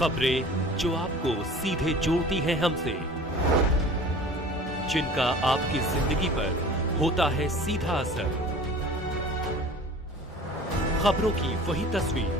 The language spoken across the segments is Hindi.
खबरें जो आपको सीधे जोड़ती हैं हमसे। जिनका आपकी ज़िंदगी पर होता है सीधा असर। खबरों की वही तस्वीर।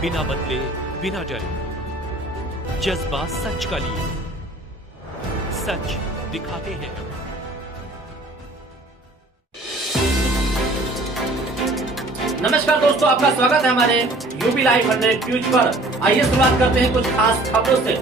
बिना बदले, बिना डरे। जज्बा सच का लिए। सच दिखाते हैं। नमस्कार दोस्तों, आपका स्वागत है हमारे यूपी लाइव हंड्रेड न्यूज़ पर। आइए शुरुआत करते हैं कुछ खास खबरों से।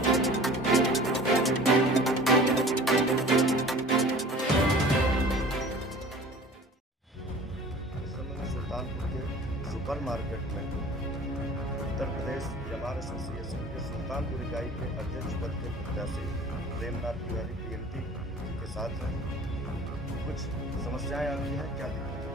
सुल्तानपुर के सुपर मार्केट में उत्तर प्रदेश एसोसिएशन के सुल्तानपुर इकाई के अध्यक्ष पद के प्रत्याशी प्रेमनाथ तिवारी के साथ कुछ समस्याएँ आती हैं, क्या दिक्कत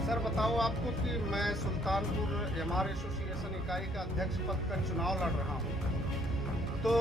सर, बताओ आपको कि मैं सुल्तानपुर एम आर एसोसिएशन इकाई का अध्यक्ष पद का चुनाव लड़ रहा हूँ। तो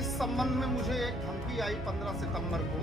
इस संबंध में मुझे एक धमकी आई 15 सितंबर को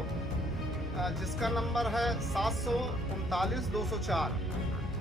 जिसका नंबर है सात सौ उनतालीस दो सौ चार।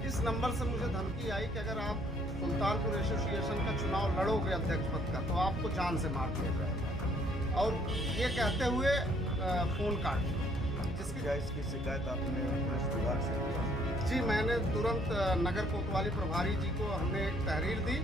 इस नंबर से मुझे धमकी आई कि अगर आप सुल्तानपुर एसोसिएशन का चुनाव लड़ोगे अध्यक्ष पद का तो आपको जान से मार दिया जाएगा। और ये कहते हुए फ़ोन काट। जिसकी इसकी शिकायत आपने पुलिस विभाग से जी मैंने तुरंत नगर कोतवाली प्रभारी जी को हमने एक तहरीर दी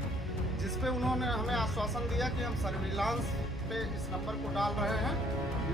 जिस पे उन्होंने हमें आश्वासन दिया कि हम सर्विलांस पे इस नंबर को डाल रहे हैं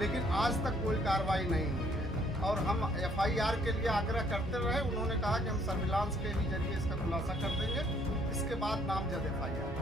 लेकिन आज तक कोई कार्रवाई नहीं हुई है। और हम एफआईआर के लिए आग्रह करते रहे उन्होंने कहा कि हम सर्विलांस के ही ज़रिए इसका खुलासा कर देंगे इसके बाद नामजद एफ़ आई आर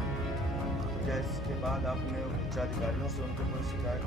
क्या इसके बाद आपने उच्च अधिकारियों से उनके कोई शिकायत?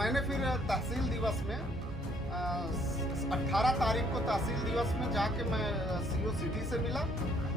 मैंने फिर तहसील दिवस में अट्ठारह तारीख को तहसील दिवस में जाके मैं सीओ सिटी से मिला।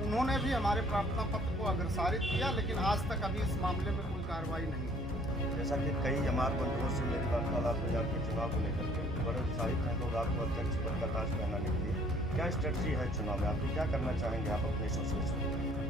उन्होंने भी हमारे प्रार्थना पत्र को अग्रसारित किया लेकिन आज तक अभी इस मामले में कोई कार्रवाई नहीं हुई। जैसा कि कई हमारे बंधुओं से मेरी वार्तालाप हुई आपके चुनाव को लेकर के। बड़े उत्साहित हैं लोग आपको अध्यक्ष पद का ताज पहनाने के लिए क्या स्ट्रेटजी है चुनाव में? आप क्या करना चाहेंगे आप अपने एसोसिएशन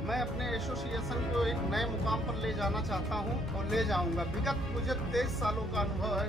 मैं? अपने एसोसिएशन को एक नए मुकाम पर ले जाना चाहता हूँ और ले जाऊँगा। विगत मुझे तेईस सालों का अनुभव है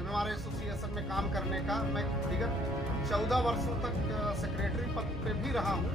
हमारे एसोसिएशन में काम करने का मैं विगत चौदह वर्षों तक सेक्रेटरी पद पे भी रहा हूँ।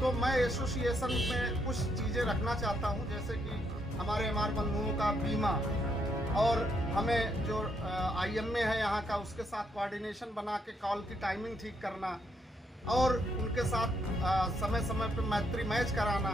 तो मैं एसोसिएशन में कुछ चीज़ें रखना चाहता हूँ जैसे कि हमारे हमारे बंधुओं का बीमा और हमें जो आई एम ए है यहाँ का उसके साथ कोऑर्डिनेशन बना के कॉल की टाइमिंग ठीक करना और उनके साथ अ, समय समय पर मैत्री मैच कराना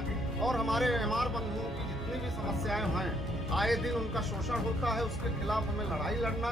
और हमारे एमआर बंधुओं की जितनी भी समस्याएँ हैं आए दिन उनका शोषण होता है उसके खिलाफ हमें लड़ाई लड़ना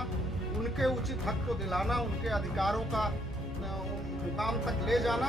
उनके उचित हक को दिलाना, उनके अधिकारों का मुकाम तक ले जाना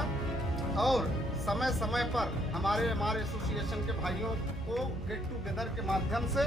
और समय समय पर हमारे हमारे एसोसिएशन के भाइयों को गेट टुगेदर के माध्यम से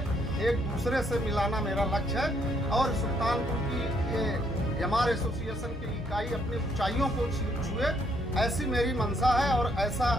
एक दूसरे से मिलाना मेरा लक्ष्य है और सुल्तानपुर की हमारे एसोसिएशन की इकाई अपनी ऊंचाइयों को छुए, ऐसी मेरी मंशा है और ऐसा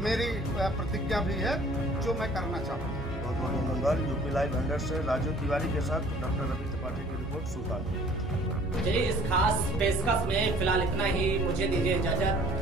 मेरी प्रतिज्ञा भी है जो मैं करना चाहता हूँ बहुत बहुत धन्यवाद यूपी लाइव हंडर से राजू तिवारी के साथ डॉक्टर रवि त्रिपाठी की रिपोर्ट, सुल्तान। चलिए, इस खास पेशकश में फ़िलहाल इतना ही। मुझे दीजिए इजाज़त।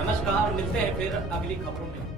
नमस्कार, मिलते हैं फिर अगली खबरों में।